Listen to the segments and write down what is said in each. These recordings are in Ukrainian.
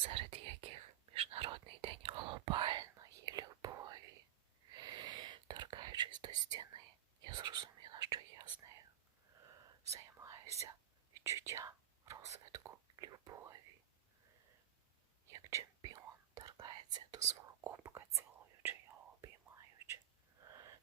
серед яких Міжнародний день глобальної любові. Торкаючись до стіни, я зрозуміла, що я з нею займаюся відчуттям розвитку любові, як чемпіон торкається до свого кубка, цілуючи його, обіймаючи,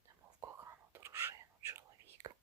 немов кохану дружину, чоловіка.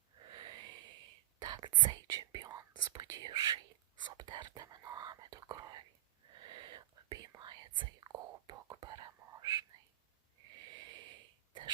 Так цей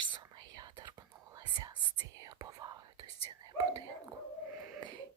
ж саме я торкнулася з цією повагою до стіни будинку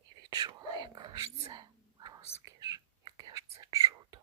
і відчула, яка ж це розкіш, яке ж це чудо,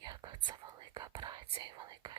яка це велика праця і велика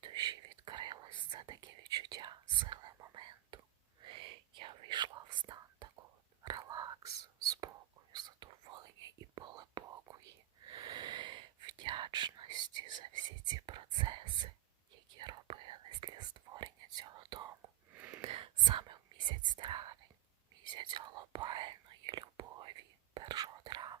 Саме в місяць травень, місяць глобальної любові, 1 травня,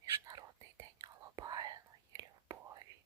Міжнародний день глобальної любові.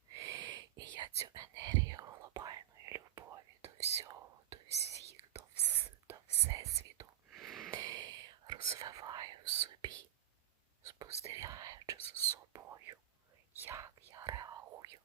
І я цю енергію глобальної любові до всього, до всіх, до, вс, до всесвіту розвиваю в собі, спостерігаючи за собою, як я реагую.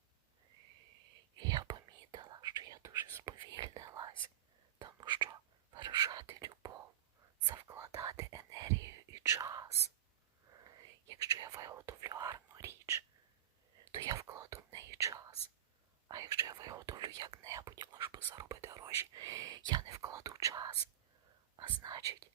І я помітила, що я дуже сповільнилась, тому що виражати любов це вкладати енергію і час. Якщо я виготовлю гарну річ, то я вкладу в неї час. А якщо я виготовлю заробити гроші, я не вкладу час. А значить,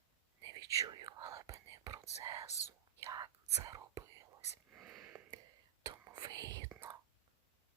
не відчую глибини процесу, як це робилось. Тому вигідно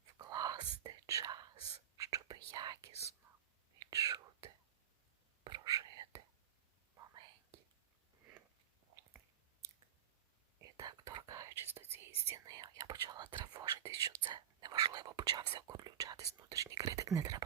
вкласти час, щоб якісно відчути, прожити в моменті. І так, торкаючись до цієї стіни, я почала тривожитись, що це неважливо, почався курлючатись внутрішній критик, не треба,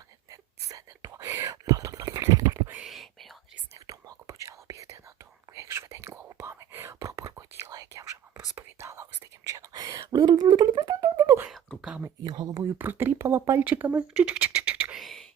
Руками і головою протріпала пальчиками.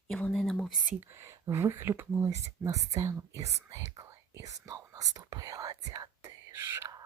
І вони немов всі вихлюпнулись на сцену і зникли. І знов наступила ця тиша